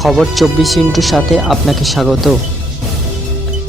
খবর চব্বিশ ইন্টুর সাথে আপনাকে স্বাগত।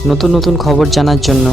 নতুন নতুন খবর জানার জন্য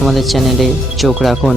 আমাদের চ্যানেলে চোখ রাখুন।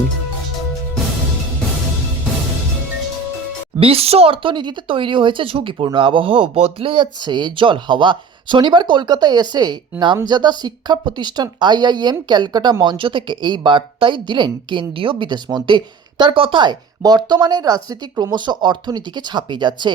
বিশ্ব অর্থনীতিতে তৈরি হয়েছে ঝুঁকিপূর্ণ আবহাওয়া বদলে যাচ্ছে জল হাওয়া। শনিবার কলকাতায় এসে নামজাদা শিক্ষা প্রতিষ্ঠান আইআইএম ক্যালকাটা মঞ্চ থেকে এই বার্তাই দিলেন কেন্দ্রীয় বিদেশমন্ত্রী তার কথায় বর্তমানের রাজনীতি ক্রমশ অর্থনীতিকে ছাপিয়ে যাচ্ছে।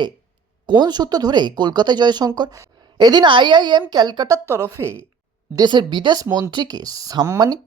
কোন সূত্র ধরে কলকাতায় জয়শঙ্কর? এদিন আইআইএম ক্যালকাটার তরফে দেশের বিদেশ মন্ত্রীকে সাম্মানিক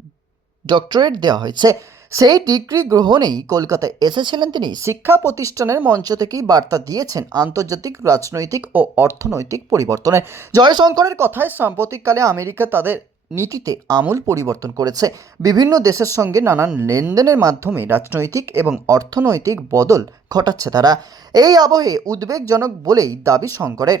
ডক্টরেট দেওয়া হয়েছে। সেই ডিগ্রি গ্রহণেই কলকাতায় এসেছিলেন তিনি। শিক্ষা প্রতিষ্ঠানের মঞ্চ থেকেই বার্তা দিয়েছেন আন্তর্জাতিক রাজনৈতিক ও অর্থনৈতিক পরিবর্তনের। জয়শঙ্করের কথায় সাম্প্রতিককালে আমেরিকা তাদের নীতিতে আমূল পরিবর্তন করেছে। বিভিন্ন দেশের সঙ্গে নানান লেনদেনের মাধ্যমে রাজনৈতিক এবং অর্থনৈতিক বদল ঘটাচ্ছে তারা। এই আবহে উদ্বেগজনক বলেই দাবি শঙ্করের।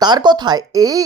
তার কথায়, এই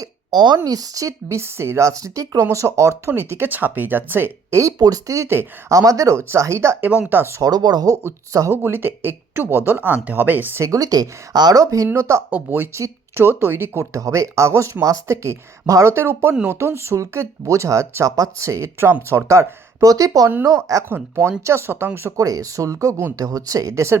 অনিশ্চিত বিশ্বে রাজনীতি ক্রমশ অর্থনীতিকে ছাপিয়ে যাচ্ছে। এই পরিস্থিতিতে আমাদেরও চাহিদা এবং তার সরবরাহ উৎসাহগুলিতে একটু বদল আনতে হবে। সেগুলিতে আরও ভিন্নতা ও বৈচিত্র্য তৈরি করতে হবে। আগস্ট মাস থেকে ভারতের উপর নতুন শুল্কের বোঝা চাপাচ্ছে ট্রাম্প সরকার। প্রতি পণ্য এখন পঞ্চাশ শতাংশ করে শুল্ক গুনতে হচ্ছে দেশের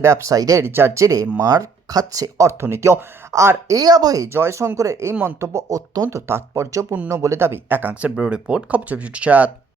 ব্যবসায়ীদের, যার জেরে মার খাচ্ছে অর্থনীতিও। আর এই আবহে জয়শঙ্করের এই মন্তব্য অত্যন্ত তাৎপর্যপূর্ণ বলে দাবি। একাংশের ব্যুরো রিপোর্ট, খবর চব্বিশ